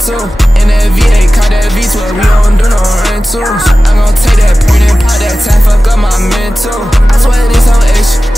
too. In that V8, caught that V12, we don't do no rent too. I'm gon' take that point and pop that time, fuck up my mental. I swear this on issue.